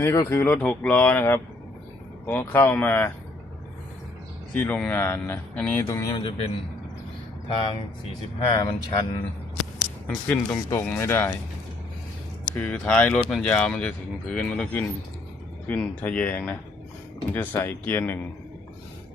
นี่ก็คือรถหกล้อนะครับผมเข้ามาที่โรงงานนะ อันนี้ตรงนี้มันจะเป็นทาง 45 มันชัน มันขึ้นตรงๆไม่ได้ คือท้ายรถมันยาวมันจะถึงพื้นมันต้องขึ้นขึ้นทะแยงนะผมจะใส่เกียร์หนึ่ง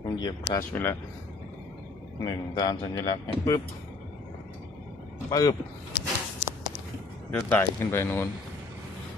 ผมเหยียบคลัชไปแล้วหนึ่งตามสัญลักษณ์ปึ๊บปึ๊บเดี๋ยวไต่ขึ้นไปนู้น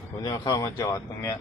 ผมจะเข้ามาจอดตรงเนี้ย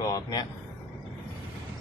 กรอบเนี้ย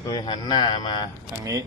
โดยหันหน้ามาทางนี้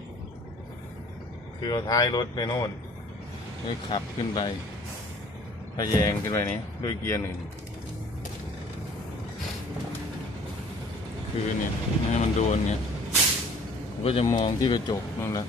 คือเอาท้ายรถไปโน่นให้ขับขึ้นไปทะแยงขึ้นไปนี้ด้วยเกียร์หนึ่ง คือเนี่ยให้มันโดนเนี่ยก็จะมองที่กระจกนั่นแหละ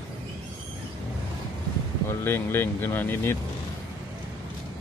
พอเร่งเร่งขึ้นมานิดนิด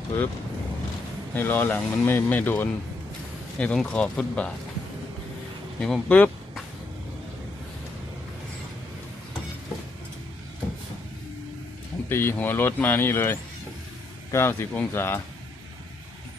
ปึ๊บให้ล้อหลังมันไม่ไม่โดนไอ้ตรงขอบฟุตบาท นี่ผมปึ๊บผมตีหัวรถมานี่เลย 90 องศา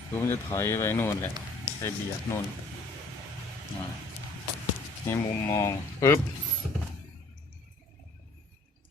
คือมันจะถอยไปโน่นแหละไปเบียดโน่นมานี่มุมมองปึ๊บ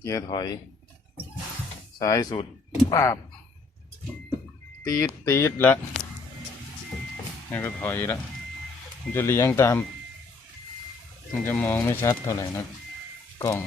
เกียร์ถอย ซ้ายสุดปาบตีดตีดแล้วนี่ก็ถอยแล้วมันจะเลี้ยงตาม มันจะมองไม่ชัดเท่าไหร่นะกล่อง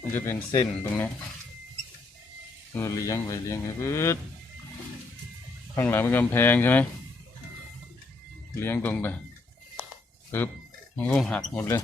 มันจะเป็นเส้นตรงนี้เราเลี้ยงไปเลี้ยงไปปื๊ดข้างหลังเป็นกำแพงใช่ไหมเลี้ยงตรงไปปึ๊บมันก็หักหมดเลย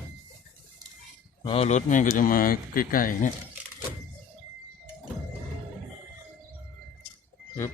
แล้วรถแม่ก็จะมาใกล้ๆเนี่ยปึ๊บ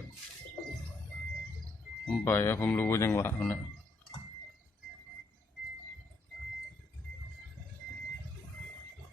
ผมไปแล้วผมรู้จังหวะมันนะ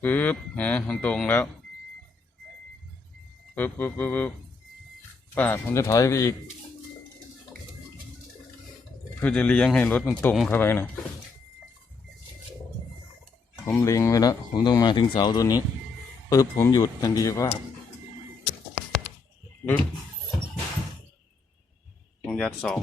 ปึ๊บฮะมันตรงแล้วปึ๊บปึ๊บปึ๊บปึ๊บปาดผมจะถอยไปอีก เพื่อจะเลี้ยงให้รถมันตรงเข้าไปนะผมเล็งไว้แล้ว ผมต้องมาถึงเสาตัวนี้ปึ๊บผมหยุดทันทีว่าปึ๊บผมยัดสอง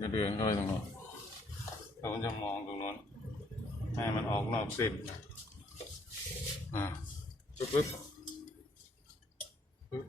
จะเดินเข้าไปตรงนู้นแล้วผมจะมองตรงนู้นให้มันออกนอกเส้น ปึ๊บปึ๊บ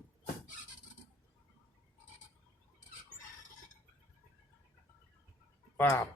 ป้าบ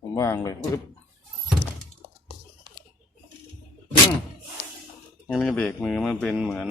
ผมว่างเลยปึ๊บอืมอันนี้เบรกมือมันเป็นเหมือน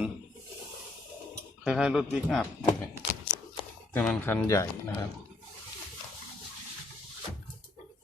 คล้ายๆรถปิกอัพแต่มันคันใหญ่นะครับ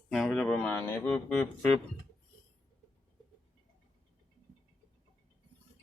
แนวก็จะประมาณนี้ปึ๊บปึ๊บปึ๊บ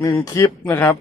หนึ่งคลิปนะครับ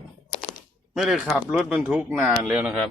ไม่ได้ขับรถบรรทุกนานแล้วนะครับ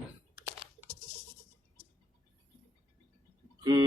คือ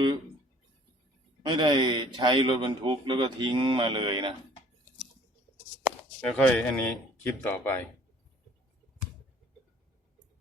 ไม่ได้ใช้รถบรรทุกแล้วก็ทิ้งมาเลยนะแล้วค่อยอันนี้คลิปต่อไป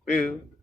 ปึ๊บ